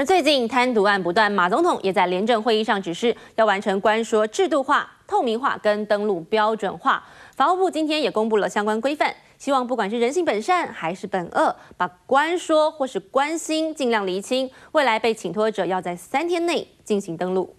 而最近贪渎案不断，马总统也在廉政会议上指示要完成官说制度化、透明化跟登录标准化。法务部今天也公布了相关规范，希望不管是人性本善还是本恶，把官说或是关心尽量厘清，未来被请托者要在三天内进行登录。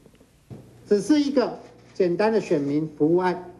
只是一个简单的选民服务案。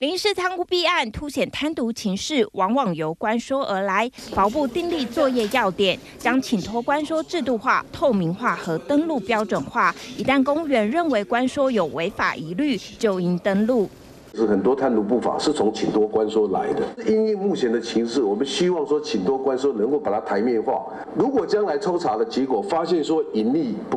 林氏贪污弊案凸显贪渎情势，往往由官说而来。保部订立作业要点，将请托官说制度化、透明化和登录标准化。一旦公务员认为官说有违法疑虑，就应登录。是很多贪渎不法是从请托官说来的。因应目前的情势，我们希望说请托官说能够把它台面化。如果将来抽查的结果发现说隐匿不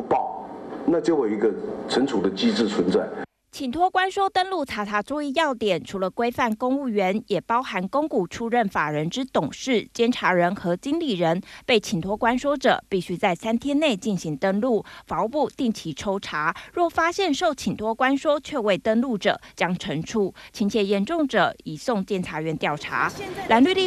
报，那就会有一个惩处的机制存在。请托官说登录查查注意要点，除了规范公务员，也包含公股出任法人之董事、监察人和经理人。被请托官说者，必须在三天内进行登录。法务部定期抽查，若发现受请托官说却未登录者，将惩处；情节严重者，移送监察院调查。蓝绿立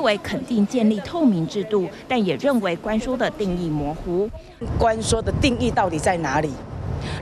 委肯定建立透明制度，但也认为官说的定义模糊。官说的定义到底在哪里？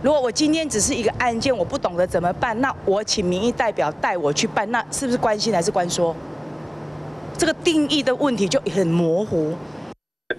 如果我今天只是一个案件，我不懂得怎么办，那我请民意代表带我去办，那是不是关心还是关说？这个定义的问题就很模糊。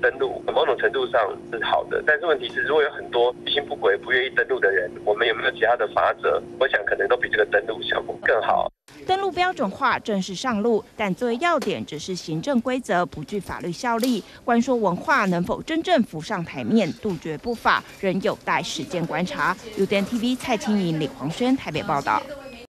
登录某种程度上是好的，但是问题是，如果有很多心不轨、不愿意登录的人，我们有没有其他的法则？我想可能都比这个登录效果更好。登录标准化正式上路，但作为要点只是行政规则，不具法律效力。官说文化能否真正浮上台面，杜绝不法，仍有待实践观察。UDN TV 蔡清颖、李黄轩台北报道。